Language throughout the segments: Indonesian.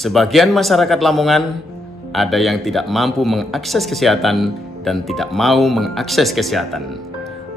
Sebagian masyarakat Lamongan ada yang tidak mampu mengakses kesehatan dan tidak mau mengakses kesehatan.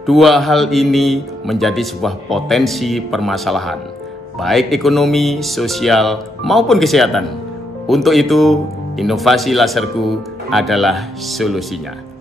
Dua hal ini menjadi sebuah potensi permasalahan, baik ekonomi, sosial, maupun kesehatan. Untuk itu, inovasi laserku adalah solusinya.